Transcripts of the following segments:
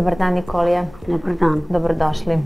Dobar dan Nikolija. Dobar dan. Dobrodošli.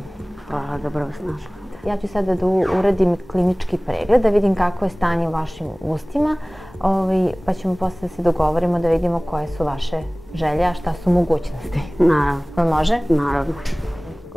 Hvala, dobro vas našla. Ja ću sada da uradim klinički pregled, da vidim kako je stanje u vašim ustima, ovaj, pa ćemo posle da se dogovorimo da vidimo koje su vaše želje, a šta su mogućnosti. Naravno. Može? Naravno.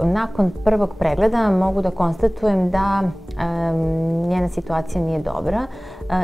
Nakon prvog pregleda mogu da konstatujem da um, njena situacija nije dobra.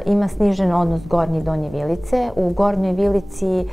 Ima snižen odnos gornje i donje vilice. U gornjoj vilici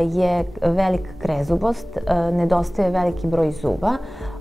je velik krezubost, nedostaje veliki broj zuba.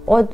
Od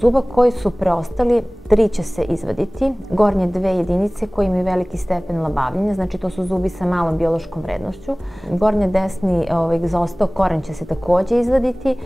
zuba koji su preostali, tri će se izvaditi. Gornje dve jedinice koje imaju veliki stepen labavljenja, znači to su zubi sa malom biološkom vrednošću. Gornje desni ovaj, zaostao koren će se takođe izvaditi.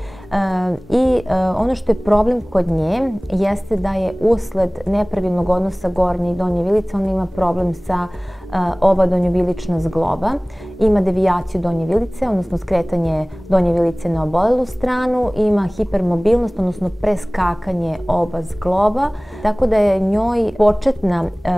I ono što je problem kod nje jeste da je usled nepravilnog odnosa gornje i donje vilice, ona ima problem sa oba donjobilična zgloba. Ima devijaciju donje vilice, odnosno skretanje donje vilice na obolelu stranu. Ima hipermobilnost, odnosno preskakanje oba zgloba. Tako da je njoj početna e,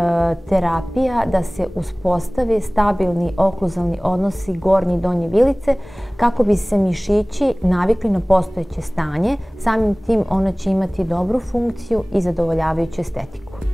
terapija da se uspostave stabilni okluzalni odnosi gornje i donje vilice kako bi se mišići navikli na postojeće stanje. Samim tim ona će imati dobru funkciju i zadovoljavajuću estetiku.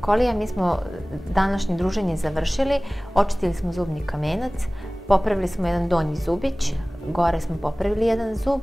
Nikolija, mi smo današnje druženje završili, očistili smo zubni kamenac, popravili smo jedan donji zubić, gore smo popravili jedan zub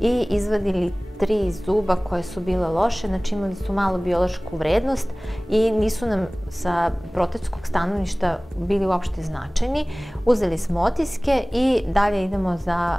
i izvadili tri zuba koje su bile loše, znači imali su malo biološku vrednost i nisu nam sa protetskog stanovišta bili uopšte značajni. Uzeli smo otiske i dalje idemo za,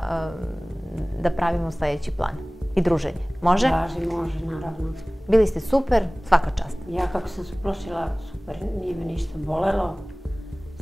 da pravimo sledeći plan i druženje. Može? Važi, može, naravno. Bili ste super, svaka čast. Ja kako sam se plošila, super, nije me ništa bolelo,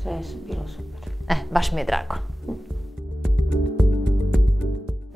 sve je bilo super. E, baš mi je drago.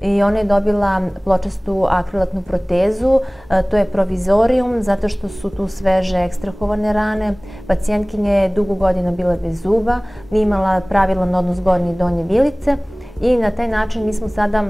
I ona je dobila pločastu akrilatnu protezu, e, to je provizorijum zato što su tu sveže ekstrahovane rane. Pacijentkinja je dugo godina bila bez zuba, nije imala pravilan odnos gornje i donje vilice i na taj način mi smo sada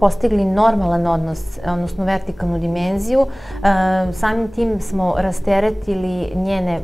postigli normalan odnos, odnosno vertikalnu dimenziju. E, samim tim smo rasteretili njene e,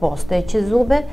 postojeće zube, e,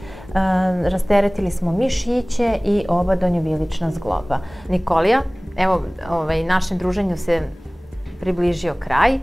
rasteretili smo mišiće i oba donjovilična zgloba. Nikolija, evo, ovaj, našem druženju se približio kraj.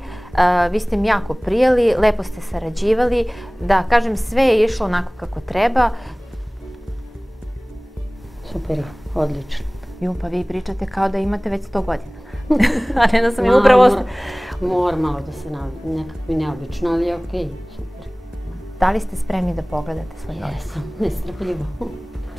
vi ste mi jako prijeli, lepo ste sarađivali, da kažem sve je išlo onako kako treba. Super, odlično. Ju, pa vi pričate kao da imate već 100 godina. A ne da sam ja upravo... Mora malo da se navi, nekako mi neobično, ali je okej, okay, super. Da li ste spremni da pogledate svoj novi? Jesam, nestrpljivo.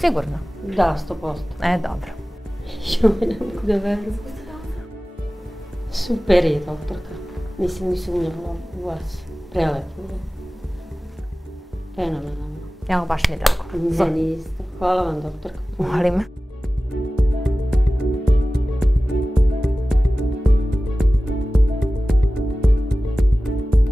Sigurno? Da, 100%. E, dobro. Joj, ne mogu da verujem. Super je, doktorka. Nisam ni sumnjala u vas. Prelepo je. Fenomenalno. Evo, baš mi je drago. Meni isto. Hvala vam, doktorka. Molim.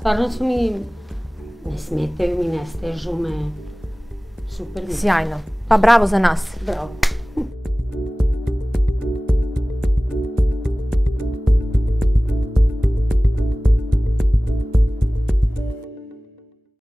Stvarno su mi, ne smetaju mi, ne stežu me, super. Sjajno. Pa bravo za nas. Bravo.